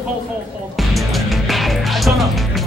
hold, hold, hold, hold. I don't know.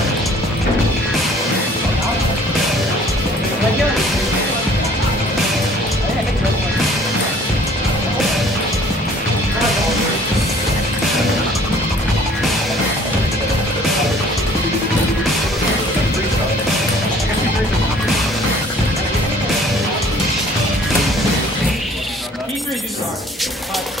sorry. Bye.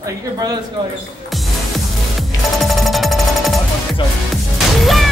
Alright, your brother, let's go, I guess. Sorry.